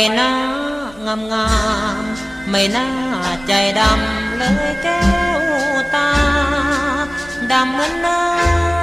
ใบหน้างามงามไม่น่าใจดำเลยแก้วตา ดำเหมือนน้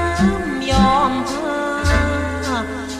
ำยอมผ้า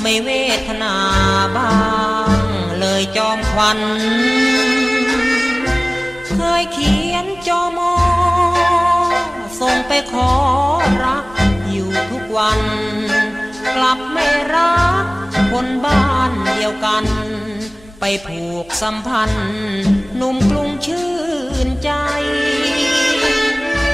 ไม่เวทนาบ้างเลยจอมควันเคยเขียนจอมอส่งไปขอรักอยู่ทุกวัน กลับไม่รักคนบ้านเดียวกัน ไปผูกสัมพันธ์หนุ่มกรุงชื่นใจ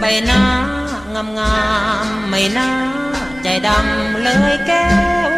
ใบหน้างามงามไม่น่าใจดำเลยแก้ว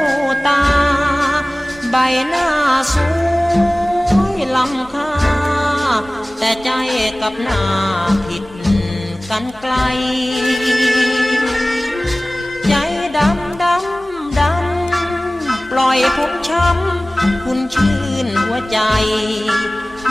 ตา ใบหน้าสวยล้ำค่า แต่ใจกับหน้าผิดกันไกล ใจดำดำดำปล่อยผมช้ำ คุณชื่นหัวใจ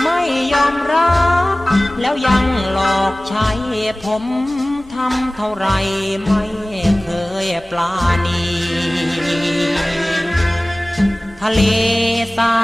ไม่ยอมรับ แล้วยังหลอกใช้ผมทำเท่าไรไม่เคยปลาณีทะเลทรา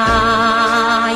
ย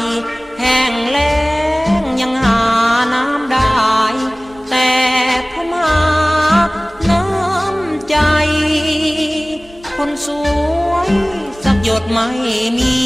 แห้งแล้งยังหาน้ำได้ แต่ผมหาน้ำใจ คนสว ยสักหยดไม่มี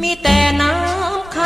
มีแต่น้ำค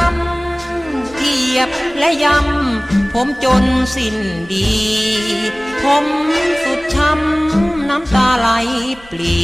ำเทียบและยำ ผมจนสิ้นดี ผมสุดช้ำน้ำตาไหลปลี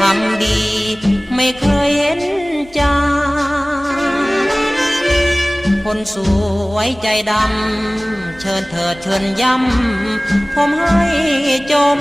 ทำดีไม่เคยเห็นใจาคนสวยใจดำ เชิญเถิดเชิญย้ำ ผมให้จม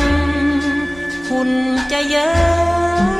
คุณจะเย้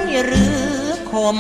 ยหรือคม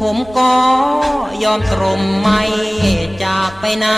ผมก็ยอมตรมไม่จากไปไหน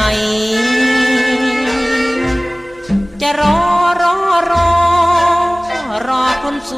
จะรอรอรอ รอคนส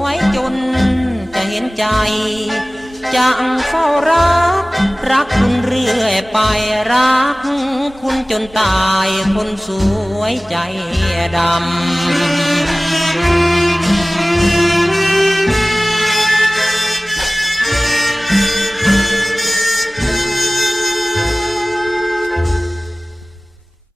วยจนจะเห็นใจจะเฝ้ารัก รักคุณเรื่อยไปรัก คุณจนตายคนสวยใจดำ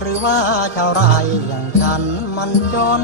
หรือว่าชาวไรอย่างฉันมันจน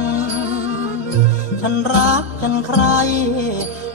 ฉันรักฉันใคร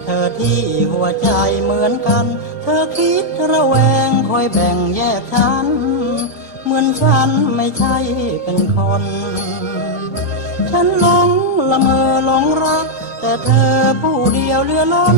เธอที่หัวใจเหมือนกัน เธอคิดระแวงคอยแบ่งแยกฉัน เหมือนฉันไม่ใช่เป็นคน ฉันหลงละเมอหลงรัก แต่เธอผู้เดียวเรือล้น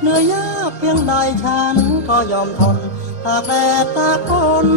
เหนื่อยยากเพียงใดฉันก็ยอมทนตากแดดตากฝน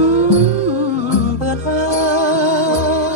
เพื่อ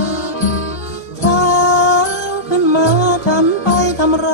เช้าขึ้นมาฉันไปทำไร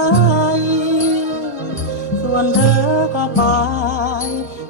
ส่วนเธอก็ไป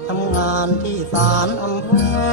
ทำงานที่ศาลอำเภอ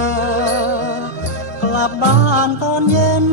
กลับบ้านตอนเย็น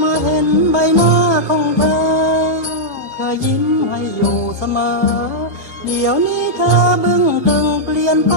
มาเห็นใบหน้าของเธอเคยยิ้มให้อยู่เสมอ เดี๋ยวนี้เธอบึ้งตึงเปลี่ยนไป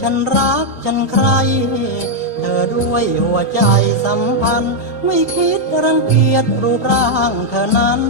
ฉันรักฉันใคร เธอด้วยหัวใจสัมพันธ์ ไม่คิดรังเกียจรูปร่างเธอนั้น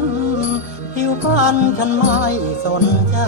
ผิวพรรณฉันไม่สนใจ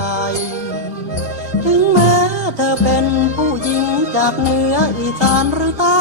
ถึงแม้เธอเป็นผู้หญิงจากเหนืออีสานหรือใต้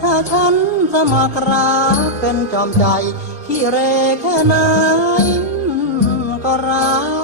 ถ้าฉันสมัครรักเป็นจอมใจขี้เรแค่ไหนก็รัก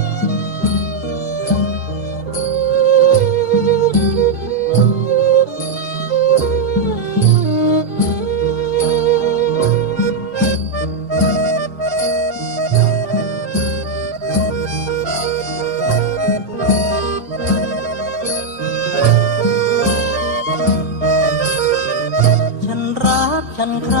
ฉันใคร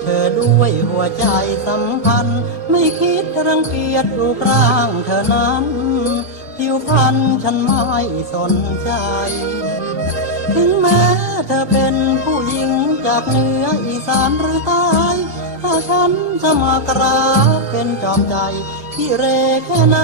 เธอด้วยหัวใจสัมพันธ์ ไม่คิดรังเกียจรูปร่างเธอนั้นผิวพรรณฉันไม่สนใจ ถึงแม้เธอเป็นผู้หญิงจากเหนืออีสานหรือใต้ถ้าฉันจะมากราบเป็นจอมใจพี่เรแค่ไหน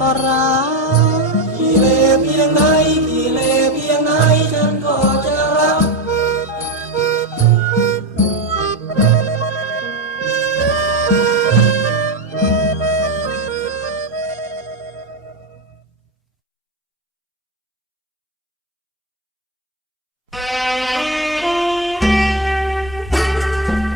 ก็รักกี่เลเพียงไหนกี่เลเพียงไหนฉันก็จะ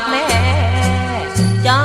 จากแม่จา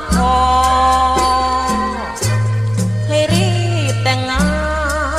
กพ่อให้รีบแต่งงา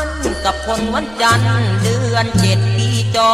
นกับคนวันจันทร์เดือนเจ็ดปีจอ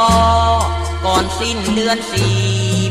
ก่อนสิ้นเดือนสี่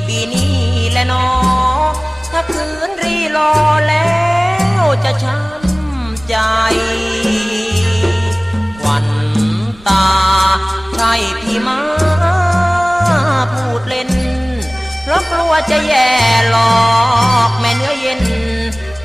ปีนี้และนอ ถ้าคืนรีรอแล้วจะช้ำใจหวันตาใช่พี่มาพูดเล่น เพราะกลัวจะแย่หลอกแม่เนื้อเย็น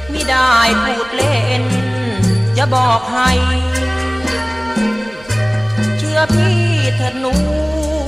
ไม่ได้พูดเล่น จะบอกให้ เชื่อพี่เถิดน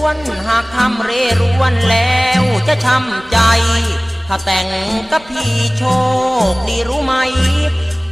วลหากทำเรรวนแล้วจะช้ำใจ ถ้าแต่งกับพี่โชคดีรู้ไหม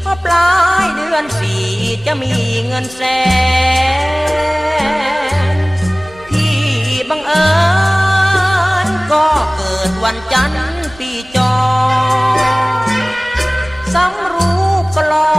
เพราะปลายเดือนสี่จะมีเงินแสนพี่บังเอิญ วันจันทร์ปีจอสำรูปก็หลอ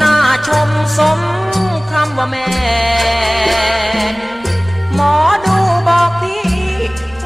น่าชมสมคำว่าแม่นหมอดูบอกพี่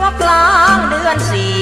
ว่ากลางเดือนสี่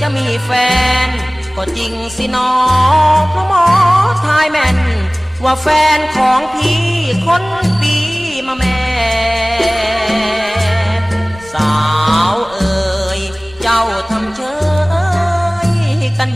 จะมีแฟน ก็จริงสินอเพราะหมอทายแม่น ว่าแฟนของพี่คน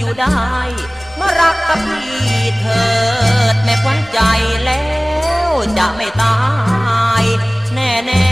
อยู่ได้มารักกับพี่เถิดแม่ควันใจแล้วจะไม่ตายแน่แน่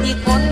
ที่คน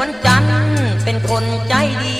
วันจันทร์เป็นคนใจดี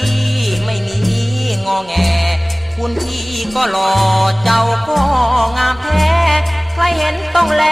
ไม่มีงอแง คุณพี่ก็หล่อเจ้าก็งามแท้ ใครเห็นต้องแล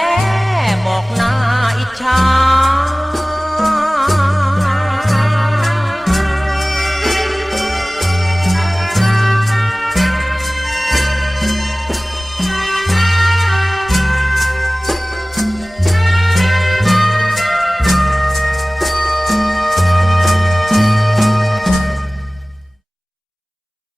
บอกหน้าอิจฉา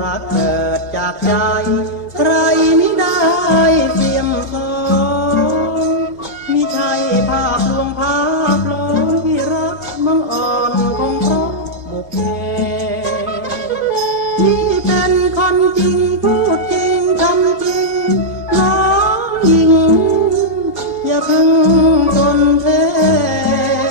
รักเกิดจากใจ ใครไม่ได้เสียมสอ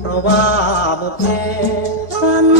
เพราะว่าบุพเพสันนิ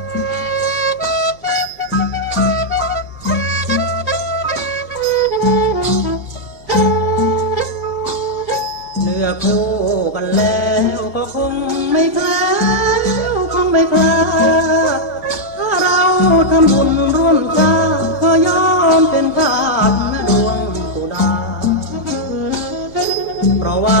ราะว่า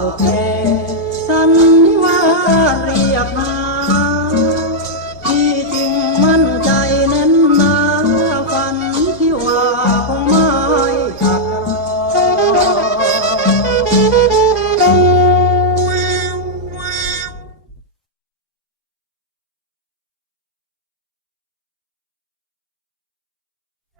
บุพเพ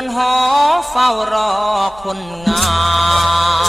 อนหอเฝ้ารอคนงา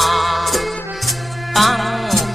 มตั้ง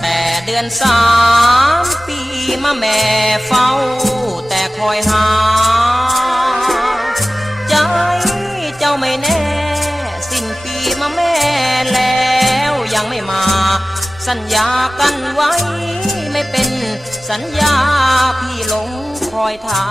แต่เดือนสามปีมาแม่เฝ้าแต่คอยหา ใจเจ้าไม่แน่ สิ้นปีมาแม่แล้วยังไม่มา สัญญากันไว้ไม่เป็นสัญญาพี่หลงคอยท่า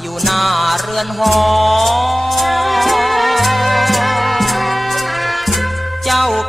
อยู่หน้าเรือนหอ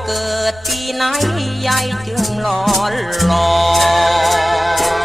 เกิดปีไหนยายจึงหลอนหลอ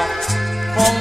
กคง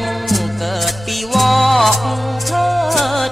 เกิดปีวอกเธอ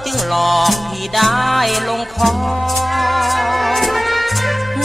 จึงหลอกพี่ได้ลงคอ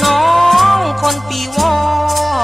น้องคนปีวอ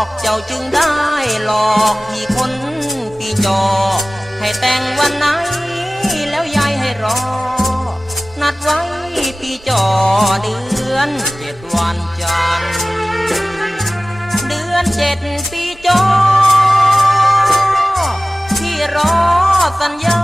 กเจ้าจึงได้หลอกพี่คนปีจอ ให้แต่งวันไหนแล้วยายให้รอ นัดไว้ปีจอเดือนเจ็ดวันจันทร์ เจ็ดปีจอที่รอสัญญา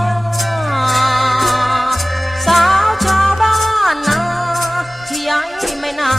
สาวชาวบ้านนาที่ยายไม่น่า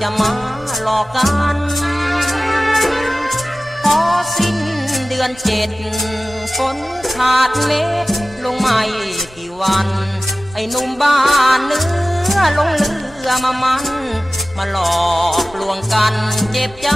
จะมาหลอกกันพอสิ้นเดือนเจ็ดฝนขาดเม็ดลงไม่กี่วัน ไอ้หนุ่มบ้านเนื้อลงเรือมามัน มาหลอกลวงกันเจ็บใจ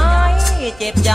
เจ็บใจ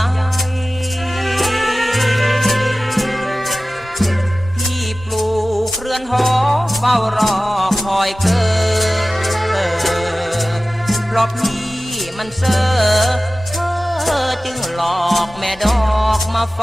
พี่ปลูกเรือนหอเฝ้ารอคอยเกิดเพราะพี่มันเซอเธอจึงหลอกแม่ดอกมาไฟ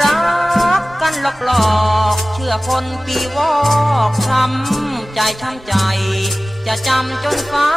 รักกันหลอกหลอกเชื่อคนปีวอกช้ำใจช้ำใจ จะจำจนฟ้า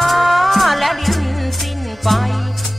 และดินสิ้นไป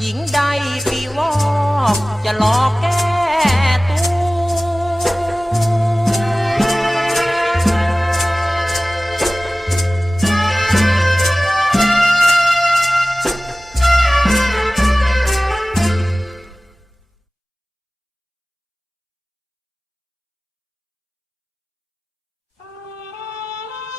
หญิงใดปีวอก จะหลอกแก้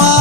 ก็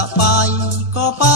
จะไปก็ไป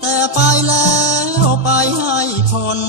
แต่ไปแล้วไปให้ผล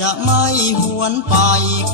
จะไม่หวนไป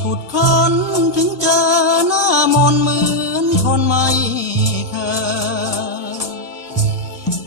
ขุดค้นถึงเจอหน้ามนเหมือนคนไม่เคย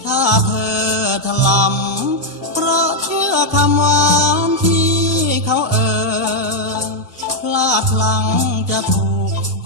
ถ้าเธอถลำเพราะเชื่อคำหวานที่เขาเอ่ยพลาดหลัง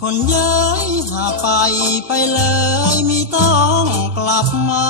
คนเย้ยหาไปไปเลยมีต้องกลับมา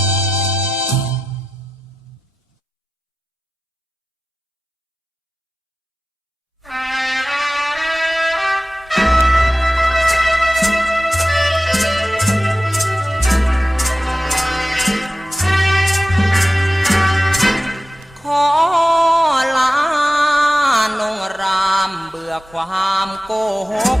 ความโกหก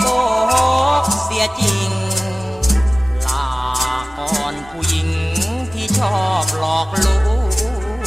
โกหกเสียจริง ลาก่อนผู้หญิงที่ชอบหลอกลวง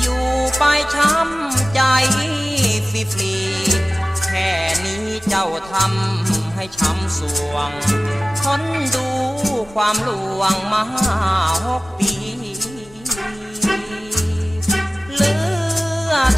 อยู่ไปช้ำใจฟรีแค่นี้เจ้าทำให้ช้ำสวง คนดูความลวงมาห้าหก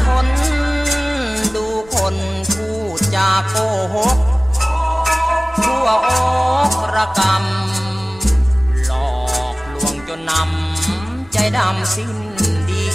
ทน ดูคนพูดจาโกหกทั่วอกระกำหลอกลวงจนนำ ใจดำสิ้นดี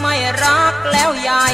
ไม่รักแล้วใหญ่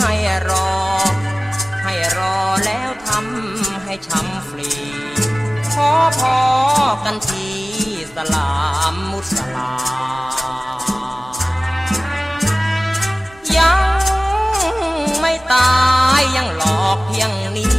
ให้รอ ให้รอแล้วทำให้ช้ำฟรี ขอพอกันที สลามมุสลา ยังไม่ตายยังหลอกเพียงนี้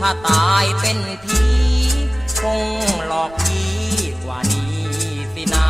ถ้าตายเป็นผีคงหลอกผีกว่านี้สินา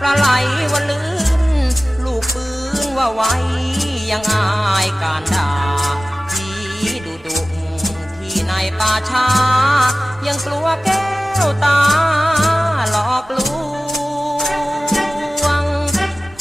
ปลาไหลว่าลื่นลูกปืนว่าไว้ยังอายการด่า ป่าช้า ยังกลัวแก้วตา หลอกลวง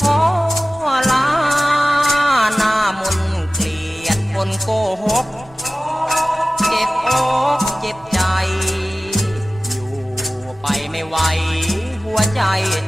ขอลาหน้ามนเกลียดคนโกหก เจ็บอกเจ็บใจ อยู่ไปไม่ไหว หัวใจ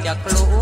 จะกลัว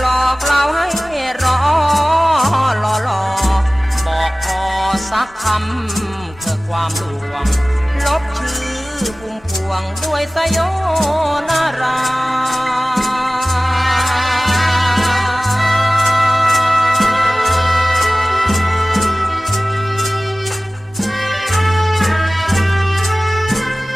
หลอกเราให้ำเพื่อความหลวง ลบชื่อพุ่มพวงด้วยสยนารา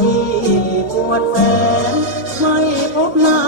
ที่ปวดแสนไม่พบหน้า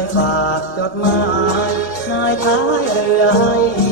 ยฝากจดหมายนายท้ายเรือให้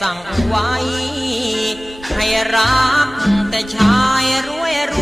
สั่งไว้ ให้รักแต่ชายรวยร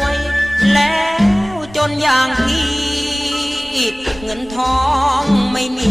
วย แล้วจนอย่างพี่ เงินทองไม่มี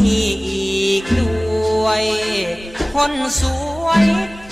อีกด้วย คนสวย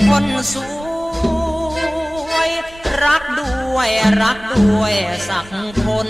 คนสวย รักด้วยรักด้วยสักคน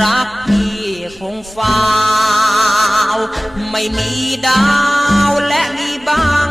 รักพี่คงฟ้า ไม่มีดาวและมีบัง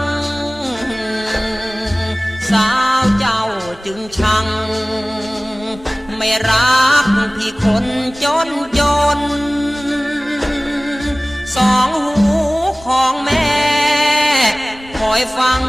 สาวเจ้าจึงชัง ไม่รักพี่คนจนจน สองหูของแม่ คอยฟัง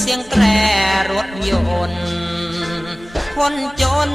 เสียงแตรรถยนต์ คนจน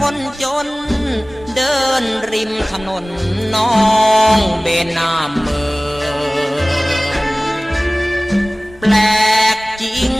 คนจน เดินริมถนนน้องเบนหน้าเมืองแปลกจริง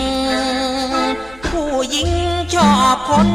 ผู้หญิงชอบคน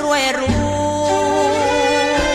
รวยร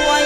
วย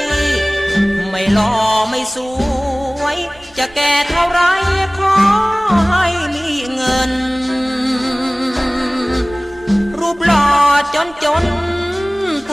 ไม่หล่อไม่สวย จะแก่เท่าไรขอให้มีเงิน รูปหล่อจนจน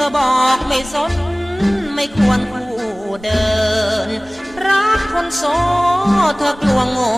อบอกไม่สน ไม่ควรคู่เดิน รักคนโสเธอกลัวโง่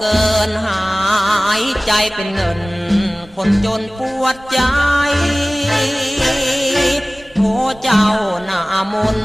เกินหายใจเป็นเงิน คนจนปวดใจโทเจ้าหน้ามน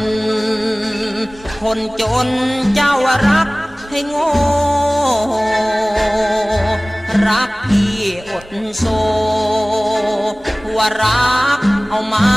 คนจนเจ้ารักให้โง่รักที่อดโซว่ารัก เอามา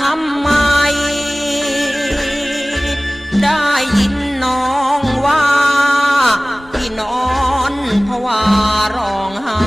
ทำไม ได้ยินน้องว่า พี่นอนเพราะว่าร้องไห้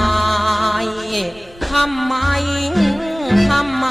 ทำไมทำไม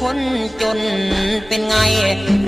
คนจนเป็นไง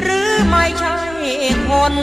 หรือไม่ใช่คน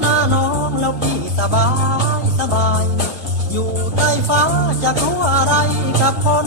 หน้าน้องแล้วพี่สบายสบาย อยู่ใต้ฟ้าจะกลัวอะไรกับคน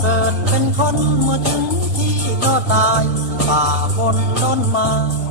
เกิดเป็นคนเมื่อถึงที่ก็ตายป่าบนต้นมา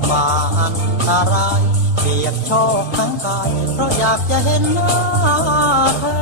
ป่าอันตรายเปียกโชกทั้งกายเพราะอยากจะเห็นหน้าเธอ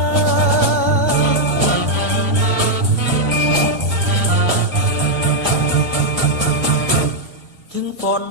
ถึงฝน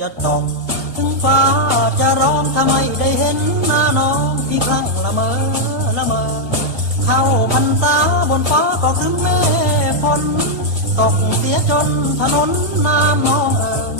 จะตก ฟ้าจะร้องทำไมได้เห็นหน้าน้องพี่ครั้งละเมอละเมอ เข้าพรรษาบนฟ้าก็ครึ้มเมฆฝนตกเสียจนถนนน้ำนองเอิญ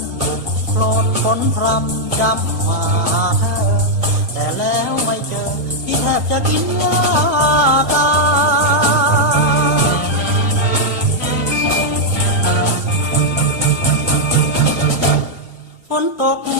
โคลนฝนพรำจำมาหาเธอแต่แล้วไม่เจอ พี่แทบจะกินยาตา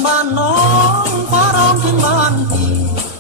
บ้านน้องฟ้าร้องถึงบ้านพี่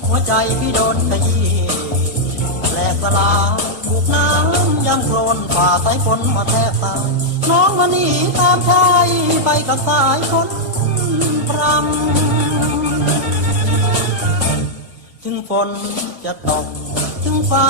หัวใจพี่โดนขยี้แหลกสลายถูกน้ำยังโคลนฝ่าสายฝนมาแทบตายน้องมาหนีตามชายไปกับสายฝนพรำถึงฝนจะตก ถึงฟ้า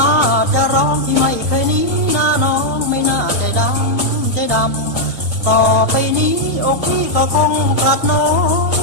จะร้องที่ไม่เคยหนี้หน้าน้องไม่น่าใจดำใจดำต่อไปนี้อกพี่ก็คงกลัดน้อง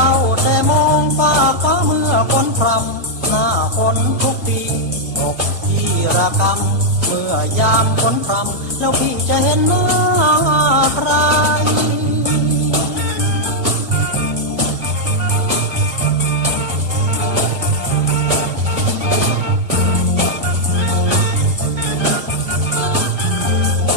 เฝ้าแต่มองฟ้าฟ้าเมื่อฝนพรำหน้าฝนทุกปีอกที่ระกำเมื่อยามฝนพรำแล้วพี่จะเห็นหน้าใคร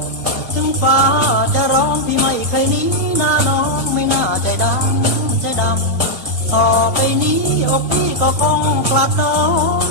ก ถึงฟ้าจะร้องพี่ไม่เคยหนีหน้าน้องไม่น่าใจดำใจดำต่อไปนี้อกพี่ก็คงกลัดน้อง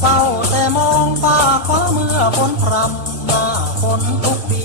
เฝ้าแต่มองฟ้าคว้าเมื่อฝนพรำหน้าฝนทุกปี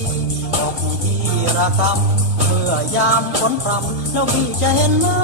อกพี่ระกำเมื่อยามฝนพรำแล้วพี่จะเห็นหน้า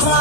ใคร